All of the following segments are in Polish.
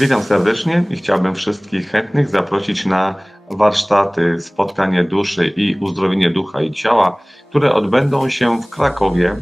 Witam serdecznie i chciałbym wszystkich chętnych zaprosić na warsztaty Spotkanie Duszy i Uzdrowienie Ducha i Ciała, które odbędą się w Krakowie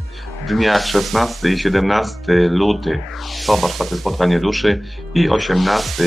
w dniach 16 i 17 luty. To warsztaty Spotkanie Duszy i 18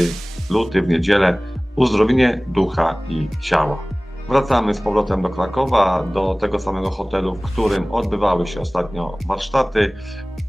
luty w niedzielę Uzdrowienie Ducha i Ciała. Wracamy z powrotem do Krakowa, do tego samego hotelu, w którym odbywały się ostatnio warsztaty,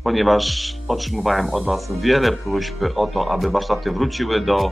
ponieważ otrzymywałem od Was wiele próśb o to, aby warsztaty wróciły do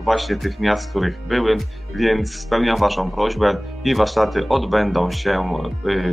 właśnie tych miast, w których były, więc spełniam Waszą prośbę i warsztaty odbędą się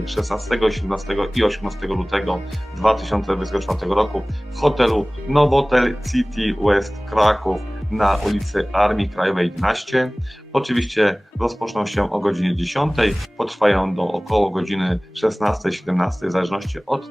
y, 16, 17 i 18 lutego 2024 roku w hotelu Nowotel City West Kraków na ulicy Armii Krajowej 11. Oczywiście rozpoczną się o godzinie 10, potrwają do około godziny 16-17 w zależności od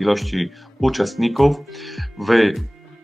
ilości uczestników. W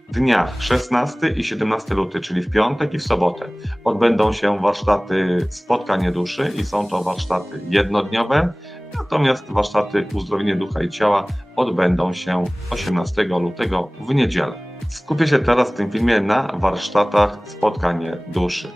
dniach 16 i 17 luty, czyli w piątek i w sobotę, odbędą się warsztaty Spotkanie Duszy i są to warsztaty jednodniowe, natomiast warsztaty Uzdrowienie Ducha i Ciała odbędą się 18 lutego w niedzielę. Skupię się teraz w tym filmie na warsztatach Spotkanie Duszy.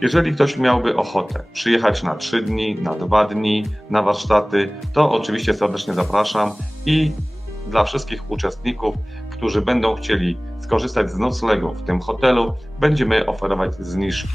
Jeżeli ktoś miałby ochotę przyjechać na 3 dni, na 2 dni na warsztaty, to oczywiście serdecznie zapraszam i dla wszystkich uczestników, którzy będą chcieli skorzystać z noclegu w tym hotelu, będziemy oferować zniżki.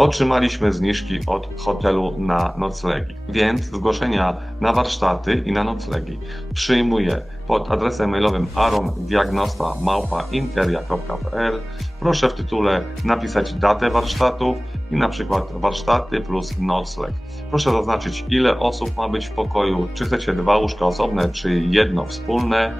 Otrzymaliśmy zniżki od hotelu na noclegi, więc zgłoszenia na warsztaty i na noclegi przyjmuję pod adresem mailowym arondiagnosta.interia.pl. Proszę w tytule napisać datę warsztatów i na przykład warsztaty plus nocleg. Proszę zaznaczyć ile osób ma być w pokoju, czy chcecie dwa łóżka osobne, czy jedno wspólne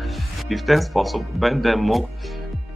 i w ten sposób będę mógł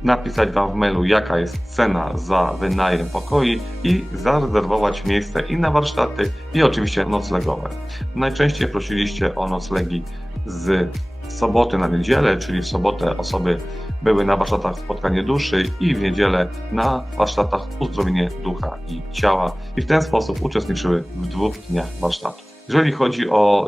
napisać Wam w mailu, jaka jest cena za wynajem pokoi i zarezerwować miejsce i na warsztaty, i oczywiście noclegowe. Najczęściej prosiliście o noclegi z soboty na niedzielę, czyli w sobotę osoby były na warsztatach spotkanie duszy i w niedzielę na warsztatach uzdrowienie ducha i ciała i w ten sposób uczestniczyły w dwóch dniach warsztatów. Jeżeli chodzi o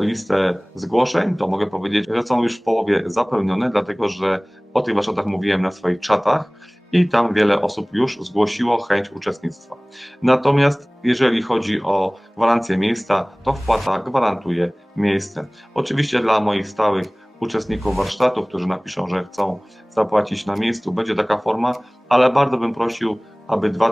listę zgłoszeń, to mogę powiedzieć, że są już w połowie zapełnione, dlatego że o tych warsztatach mówiłem na swoich czatach i tam wiele osób już zgłosiło chęć uczestnictwa. Natomiast jeżeli chodzi o gwarancję miejsca, to wpłata gwarantuje miejsce. Oczywiście dla moich stałych uczestników warsztatów, którzy napiszą, że chcą zapłacić na miejscu, będzie taka forma, ale bardzo bym prosił, aby dwa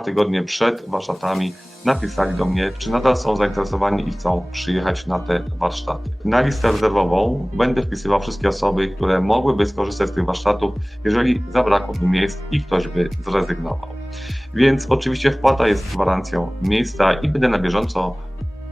tygodnie przed warsztatami napisali do mnie, czy nadal są zainteresowani i chcą przyjechać na te warsztaty. Na listę rezerwową będę wpisywał wszystkie osoby, które mogłyby skorzystać z tych warsztatów, jeżeli zabrakłoby miejsc i ktoś by zrezygnował. Więc oczywiście wpłata jest gwarancją miejsca i będę na bieżąco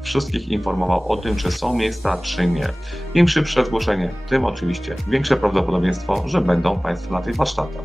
wszystkich informował o tym, czy są miejsca, czy nie. Im szybsze zgłoszenie, tym oczywiście większe prawdopodobieństwo, że będą Państwo na tych warsztatach.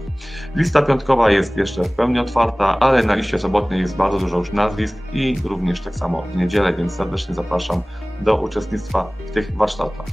Lista piątkowa jest jeszcze w pełni otwarta, ale na liście sobotniej jest bardzo dużo już nazwisk i również tak samo w niedzielę, więc serdecznie zapraszam do uczestnictwa w tych warsztatach.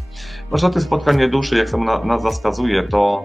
Warsztaty Spotkanie Duszy, jak sama nazwa wskazuje, to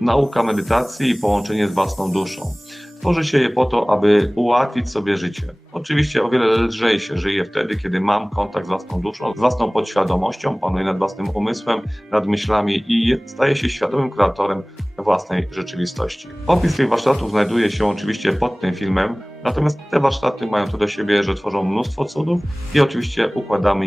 nauka medytacji i połączenie z własną duszą. Tworzy się je po to, aby ułatwić sobie życie. Oczywiście o wiele lżej się żyje wtedy, kiedy mam kontakt z własną duszą, z własną podświadomością, panuję nad własnym umysłem, nad myślami i staję się świadomym kreatorem własnej rzeczywistości. Opis tych warsztatów znajduje się oczywiście pod tym filmem, natomiast te warsztaty mają to do siebie, że tworzą mnóstwo cudów i oczywiście układamy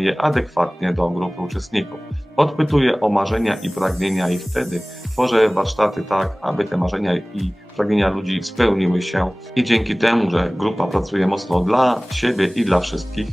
je adekwatnie do grupy uczestników. Odpytuję o marzenia i pragnienia i wtedy tworzę warsztaty tak, aby te marzenia i pragnienia ludzi spełniły się i dzięki temu, że grupa pracuje mocno dla siebie i dla wszystkich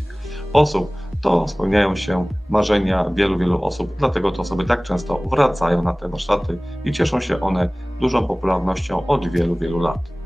osób, to spełniają się marzenia wielu, wielu osób, dlatego te osoby tak często wracają na te warsztaty i cieszą się one dużą popularnością od wielu, wielu lat.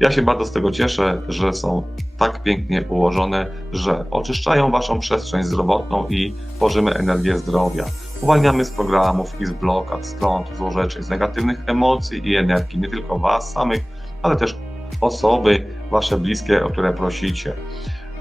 Ja się bardzo z tego cieszę, że są tak pięknie ułożone, że oczyszczają Waszą przestrzeń zdrowotną i tworzymy energię zdrowia. Uwalniamy z programów i z blokad, stąd, złorzeczeń, z negatywnych emocji i energii, nie tylko Was samych, ale też osoby Wasze bliskie, o które prosicie.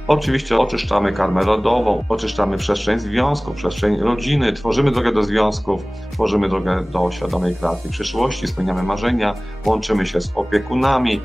Oczywiście oczyszczamy karmę rodową, oczyszczamy przestrzeń związków, przestrzeń rodziny, tworzymy drogę do związków, tworzymy drogę do świadomej kreacji przyszłości, spełniamy marzenia, łączymy się z opiekunami,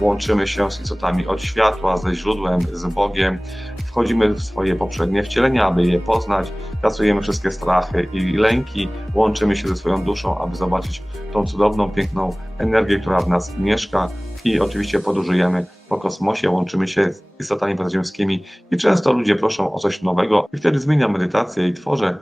łączymy się z istotami od światła, ze źródłem, z Bogiem, wchodzimy w swoje poprzednie wcielenia, aby je poznać, kasujemy wszystkie strachy i lęki, łączymy się ze swoją duszą, aby zobaczyć tą cudowną, piękną energię, która w nas mieszka. I oczywiście podróżujemy po kosmosie, łączymy się z istotami pozaziemskimi i często ludzie proszą o coś nowego i wtedy zmieniam medytację i tworzę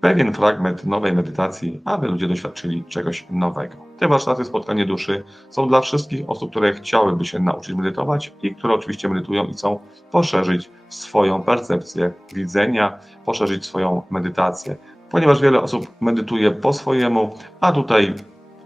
pewien fragment nowej medytacji, aby ludzie doświadczyli czegoś nowego. Te warsztaty spotkanie duszy są dla wszystkich osób, które chciałyby się nauczyć medytować i które oczywiście medytują i chcą poszerzyć swoją percepcję widzenia, poszerzyć swoją medytację. Ponieważ wiele osób medytuje po swojemu, a tutaj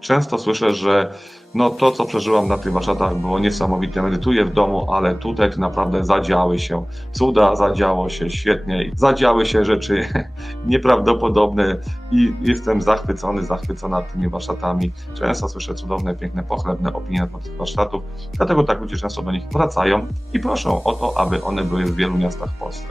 często słyszę, że no to, co przeżyłam na tych warsztatach było niesamowite. Medytuję w domu, ale tutaj to naprawdę zadziały się cuda, zadziało się świetnie, zadziały się rzeczy nieprawdopodobne i jestem zachwycony, zachwycona tymi warsztatami. Często słyszę cudowne, piękne, pochlebne opinie na temat tych warsztatów, dlatego tak ludzie często do nich wracają i proszą o to, aby one były w wielu miastach w Polsce.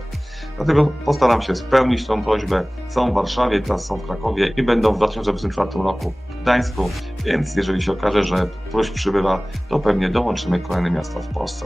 Dlatego postaram się spełnić tą prośbę. Są w Warszawie, teraz są w Krakowie i będą w 2024 roku Gdańsku, więc jeżeli się okaże, że próśb przybywa, to pewnie dołączymy kolejne miasta w Polsce.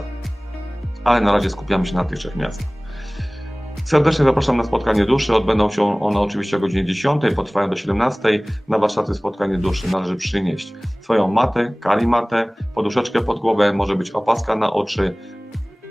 Ale na razie skupiamy się na tych trzech miastach. Serdecznie zapraszam na spotkanie duszy. Odbędą się one oczywiście o godzinie 10, potrwają do 17. Na warsztaty spotkanie duszy należy przynieść swoją matę, karimatę, poduszeczkę pod głowę, może być opaska na oczy,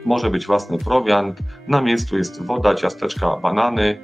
może być własny prowiant. Na miejscu jest woda, ciasteczka, banany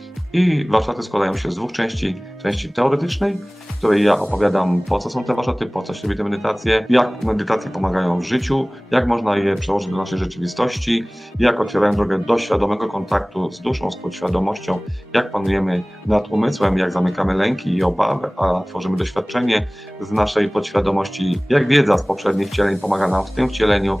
i warsztaty składają się z dwóch części. Części teoretycznej, w której ja opowiadam po co są te warsztaty, po co się robi te medytacje, jak medytacje pomagają w życiu, jak można je przełożyć do naszej rzeczywistości, jak otwierają drogę do świadomego kontaktu z duszą, z podświadomością, jak panujemy nad umysłem, jak zamykamy lęki i obawy, a tworzymy doświadczenie z naszej podświadomości, jak wiedza z poprzednich wcieleń pomaga nam w tym wcieleniu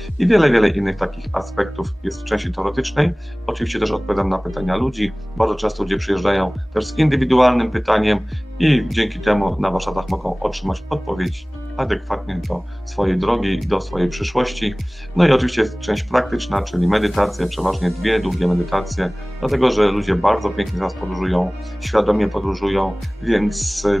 i wiele, wiele innych takich aspektów jest w części teoretycznej. Oczywiście też odpowiadam na pytania ludzi. Bardzo często ludzie przyjeżdżają też z indywidualnym pytaniem i dzięki temu na warsztatach mogą otrzymać odpowiedź adekwatnie do swojej drogi, do swojej przyszłości. No i oczywiście jest część praktyczna, czyli medytacje, przeważnie dwie długie medytacje, dlatego że ludzie bardzo pięknie teraz podróżują, świadomie podróżują, więc y,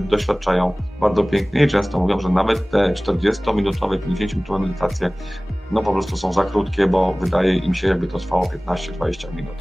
doświadczają bardzo pięknie i często mówią, że nawet te 40-minutowe, 50-minutowe medytacje no po prostu są za krótkie, bo wydaje im się, jakby to trwało 15-20 minut.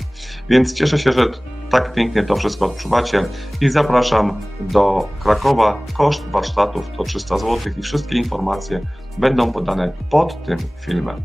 Więc cieszę się, że tak pięknie to wszystko odczuwacie i zapraszam do Krakowa. Koszt warsztatów to 300 zł i wszystkie informacje będą podane pod tym filmem.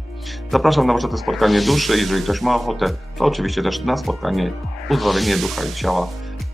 Zapraszam na warsztaty spotkanie duszy. Jeżeli ktoś ma ochotę, to oczywiście też na spotkanie uzdrowienie ducha i ciała,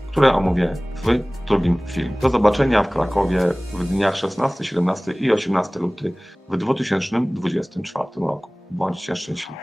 które omówię w drugim filmie. Do zobaczenia w Krakowie w dniach 16, 17 i 18 luty w 2024 roku. Bądźcie szczęśliwi.